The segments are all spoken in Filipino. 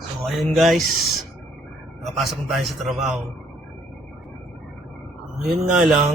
So, ayun guys. Nakapasok na tayo sa trabaho. Ngayon nga lang,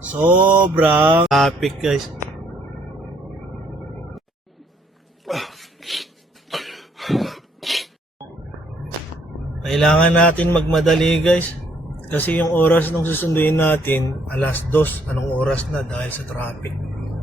sobrang traffic guys. Kailangan natin magmadali guys. Kasi yung oras nung susunduin natin, alas dos, anong oras na dahil sa traffic.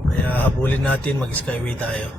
Kaya habulin natin, mag-skyway tayo.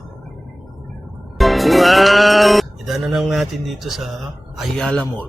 Wow! Idana lang natin dito sa Ayala Mall.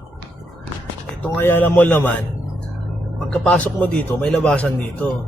Itong Ayala Mall naman, pagkapasok mo dito, may labasan dito.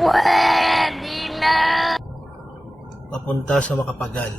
Pwede na! Papunta sa Makapagal.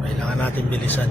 Kailangan natin bilisan.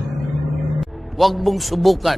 Huwag mong subukan.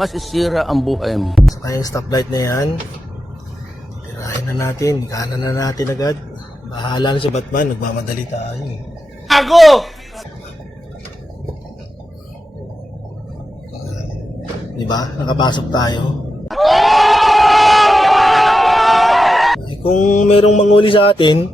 Masisira ang buhay mo. Sa kayang stoplight na yan, tirahin na natin, ikanan na natin agad. Bahala na si Batman, nagmamadali tayo. eh. Ako! Di ba? Nakapasok tayo. Eh, kung merong manguli sa atin,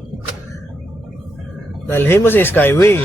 dalhin mo sa Skyway.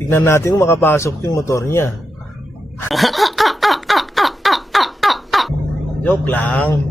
Tignan natin kung makapasok yung motor niya. Joke lang.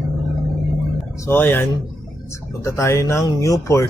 So, ayan. Punta tayo ng Newport.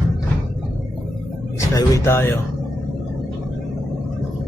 Skyway tayo.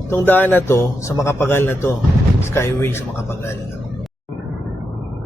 Itong daan na to, sa Makapagal na to. Skyway sa Makapagal.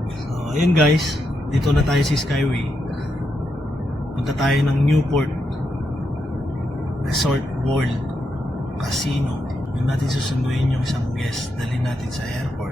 So, ayun guys. Dito na tayo sa Skyway. Punta tayo ng Newport Resort World Casino. Doon natin susunduin yung isang guest. Dalhin natin sa airport.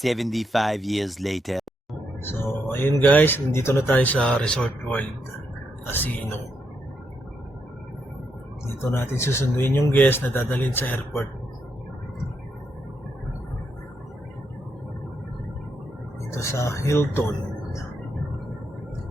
75 years later. So, ayun guys, nandito na tayo sa Resort World Casino. Dito natin susunduin yung guest na dadalhin sa airport. Dito sa Hilton.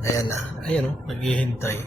Ayan na. Ayan o, naghihintay.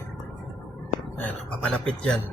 Ayan o, papalapit yan.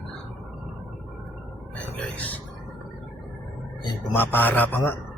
Ayan guys. Ayan, pumapara pa nga.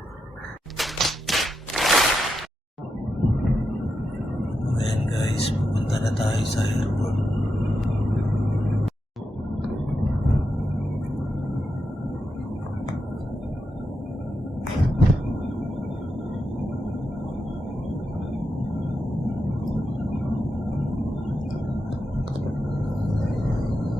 Pupunta na tayo sa airport.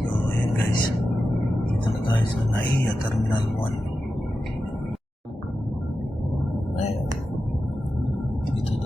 So, ayan guys. Dito na tayo sa NAIA Terminal 1.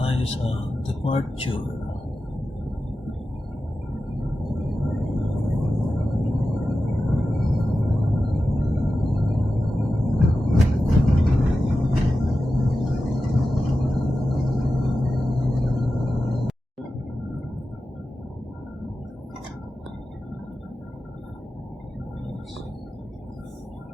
Tayo sa uh, departure.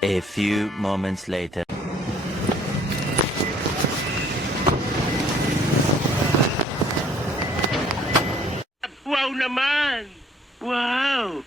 A few moments later. Wow naman! Wow!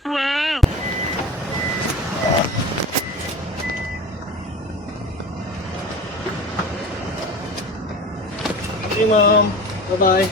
Wow! Okay, ma'am. Bye-bye.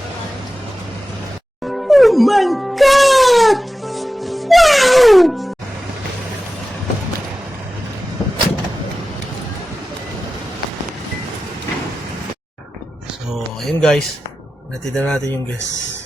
So, ayun guys. Natid na natin yung guest.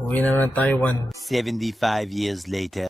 Uwi na ng Taiwan. 75 years later.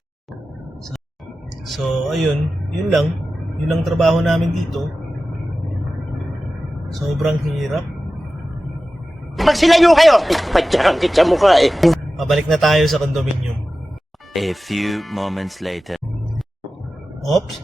So, ayun. Yun lang. Yun lang trabaho namin dito. Sobrang hirap. Pag silayo kayo! Patsakang kita mukha eh. Pabalik na tayo sa condominium. A few moments later. Oops.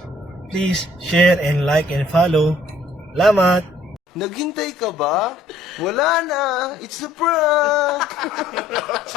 Please share and like and follow. Salamat! Naghintay ka ba? Wala na. It's a prank.